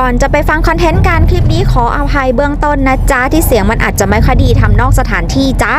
ก่อนจะไปฟังคอนเทนต์การคลิปนี้ขออภัยเบื้องต้นนะจ๊ะ ที่เสียงมันอาจจะไม่ค่อยดีทำนอกสถานที่จ้า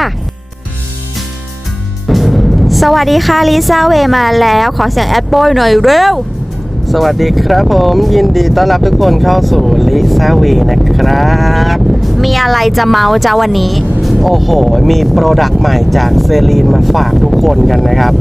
สวัสดีค่ะลิซ่าเวย์มาแล้วขอเสียงแอดโบยหน่อยเร็ว สวัสดีครับผมยินดีต้อนรับทุกคนเข้าสู่ลิซ่าวีนะครับ มีอะไรจะเมาจ้าวันนี้ โอ้โห มีโปรดักต์ใหม่จากเซรีนมาฝากทุกคนกันนะครับ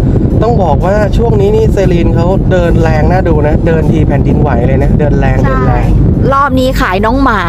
ต้องบอกว่าช่วงนี้นี่เซรีนเขาเดินแรงน่าดูนะ เดินทีแผ่นดินไหวเลยนะ เดินแรงเดินแรงรอบนี้ขายน้องหมา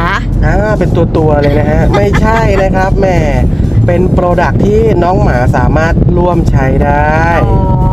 อ่าเป็นตัวตัวๆเลยนะฮะ ไม่ใช่นะครับแหม่เป็นโปรดักต์ที่น้องหมาสามารถร่วมใช้ได้อ๋อ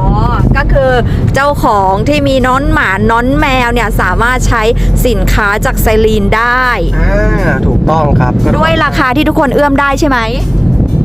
ก็คือเจ้าของที่มีน้อนหมาน้อนแมวเนี่ยสามารถใช้สินค้าจากไซรีนได้ อ่าถูกต้องครับก็ด้วยราคาที่ทุกคนเอื้อมได้ใช่ไหม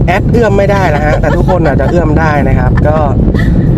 แอดเอื้อมไม่ได้นะฮะ แต่ทุกคนอาจจะเอื้อมได้นะครับ ก็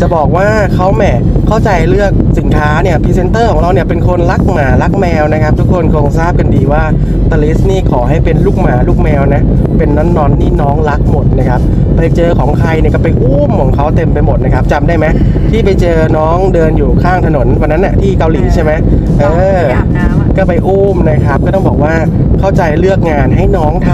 จะบอกว่าเขาแหมเข้าใจเลือกสินค้าเนี่ยพรีเซนเตอร์ของเราเนี่ยเป็นคนรักหมารักแมวนะครับ ทุกคนคงทราบกันดีว่าตลิสนี่ขอให้เป็นลูกหมาลูกแมวนะ เป็นน้อนนอนๆนี่น้องรักหมดนะครับ ไปเจอของใครเนี่ยก็ไปอุ้มของเขาเต็มไปหมดนะครับจำได้ไหมที่ไปเจอน้องเดินอยู่ข้างถนนวันนั้นน่ะที่เกาหลีใช่ไหมเออที่อาบน้ำอะก็ไปอุ้มนะครับ ก็ต้องบอกว่าเข้าใจเลือกงานให้น้องท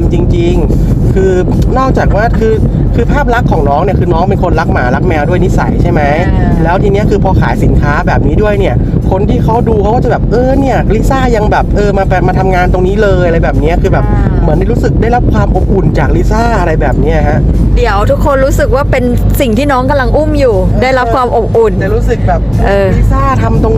ำจริง ๆ คือนอกจากว่าคือคือภาพลักษณ์ของน้องเนี่ยคือน้องเป็นคนรักหมารักแมวด้วยนิสัยใช่ไหมอ่าแล้วทีเนี้ยคือพอขายสินค้าแบบนี้ด้วยเนี่ย คนที่เขาดูเขาก็จะแบบเออเนี่ยลิซ่ายังแบบเออมาแบบมาทำงานตรงนี้เลยอะไรแบบเนี้ยคือแบบเหมือนได้รู้สึกได้รับความอบอุ่นจากลิซ่าอะไรแบบเนี้ยฮะเดี๋ยวทุกคนรู้สึกว่าเป็นสิ่งที่น้องกำลังอุ้มอยู่ ได้รับความอบอุ่น แต่รู้สึกแบบเออ ลิซ่าทำตรง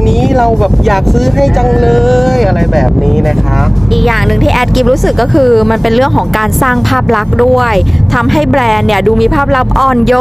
นี้เราแบบอยากซื้อให้จังเลยอะไรแบบนี้นะครับอีกอย่างหนึ่งที่แอดกิฟรู้สึกก็คือมันเป็นเรื่องของการสร้างภาพลักษณ์ด้วยทำให้แบรนด์เนี่ยดูมีภาพลักษณ์อ่อนโย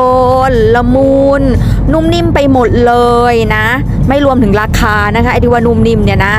น ละมุนนุ่มนิ่มไปหมดเลยนะ ไม่รวมถึงราคานะคะไอที่ว่านุ่มนิ่มเนี่ยนะ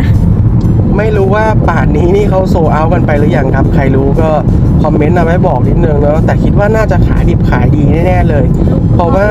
ไม่รู้ว่าป่านนี้นี่เขาโซเอากันไปหรือยังครับ ใครรู้ก็คอมเมนต์เอาไว้บอกนิดนึงเนาะแต่คิดว่าน่าจะขายดิบขายดีแน่ๆเลย เพราะว่า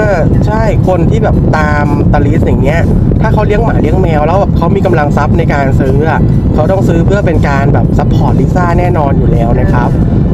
ใช่คนที่แบบตามตลิสอย่างเงี้ย ถ้าเขาเลี้ยงหมาเลี้ยงแมวแล้วแบบเขามีกำลังทรัพย์ในการซื้ออะเขาต้องซื้อเพื่อเป็นการแบบซัพพอร์ตลิซ่าแน่นอนอยู่แล้วนะครับ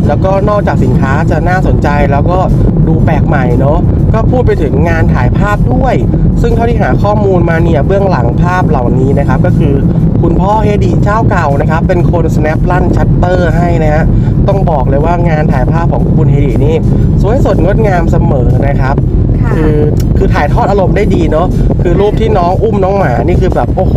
แล้วก็นอกจากสินค้าจะน่าสนใจแล้วก็ดูแปลกใหม่เนาะก็พูดไปถึงงานถ่ายภาพด้วย ซึ่งเท่าที่หาข้อมูลมาเนี่ยเบื้องหลังภาพเหล่านี้นะครับก็คือคุณพ่อเฮดีเจ้าเก่านะครับ เป็นคน snap ลั่นชัตเตอร์ให้นะฮะต้องบอกเลยว่างานถ่ายภาพของคุณเฮดีนี่สวยสดงดงามเสมอนะครับ ค่ะคือคือถ่ายทอดอารมณ์ได้ดีเนาะคือรูปที่น้องอุ้มน้องหมานี่คือแบบโอ้โห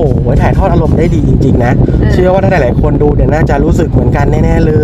ถ่ายทอดอารมณ์ได้ดีจริงๆนะเชื่อว่าถ้าหลายๆคนดูเนี่ยน่าจะรู้สึกเหมือนกันแน่ๆเล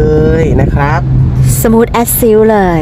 ยนะครับสมูทแอดซิลเลย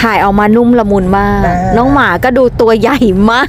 ถ่ายออกมานุ่มละมุนมากอ่าน้องหมาก็ดูตัวใหญ่มาก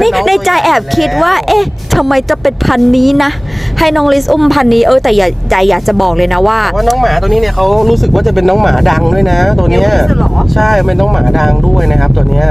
นี่น้องในใจแอบคิดว่าตัวใหญ่เอ๊ะทำไมจะเป็นพันธุ์นี้นะ ให้น้องลิสอุ้มพันธุ์นี้เออแต่อย่าใจอยากจะบอกเลยนะว่า แต่ว่าน้องหมาตัวนี้เนี่ยเขารู้สึกว่าจะเป็นน้องหมาดังด้วยนะ ตัวเนี้ยเดี๋ยวรู้สึกเหรอ ใช่เป็นน้องหมาดังด้วยนะครับตัวเนี้ย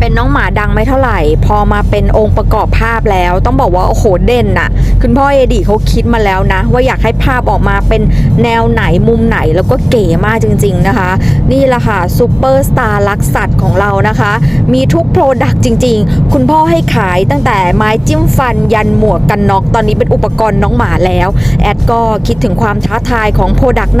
เป็นน้องหมาดังไม่เท่าไหร่ พอมาเป็นองค์ประกอบภาพแล้ว ต้องบอกว่า โอ้โหเด่นน่ะ คุณพ่อเอดีเขาคิดมาแล้วนะ ว่าอยากให้ภาพออกมาเป็นแนวไหนมุมไหนแล้วก็เก๋มากจริง ๆนะคะ นี่แหละค่ะซูเปอร์สตาร์ลักสัตว์ของเรานะคะ มีทุกโปรดักต์จริง ๆ คุณพ่อให้ขายตั้งแต่ไม้จิ้มฟันยันหมวกกันน็อกตอนนี้เป็นอุปกรณ์น้องหมาแล้ว แอดก็คิดถึงความท้าทายของโปรดักต์ห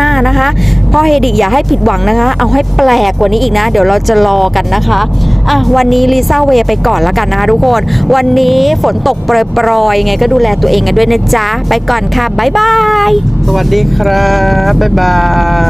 น้าๆนะคะพ่อเฮดิอย่าให้ผิดหวังนะคะ เอาให้แปลกกว่านี้อีกนะ เดี๋ยวเราจะรอกันนะคะอะวันนี้ลิซ่าเวไปก่อนแล้วกันนะคะทุกคน วันนี้ฝนตกโปรยๆไงก็ดูแลตัวเองกันด้วยนะจ๊ะ ไปก่อนค่ะบ๊ายบาย สวัสดีครับบ๊ายบา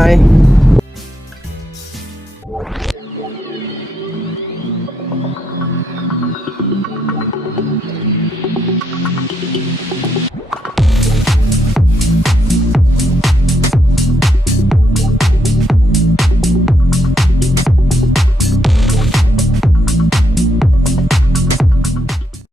ย